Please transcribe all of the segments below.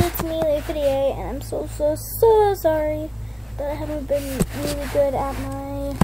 it's me, Leaf88, and I'm so, so, so sorry that I haven't been really good at my,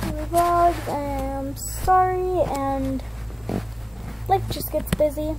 my vlogs. I'm sorry, and life just gets busy.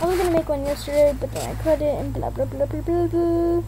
I was gonna make one yesterday, but then I couldn't, and blah blah blah blah blah blah.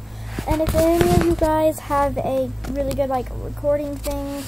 And if any of you guys have a really good like recording thing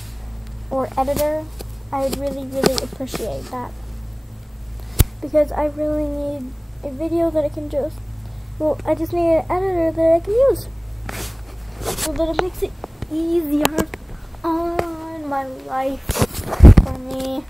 or editor, I'd really really appreciate that because I really need a video that I can just, well, I just need an editor that I can use so that it makes it easier on my life for me.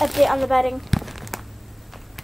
Update on the bedding.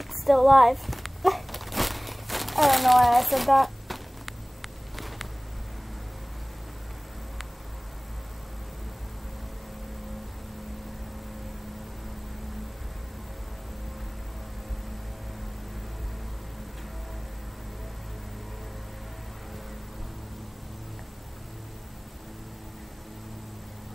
It's still alive. I don't know why I said that.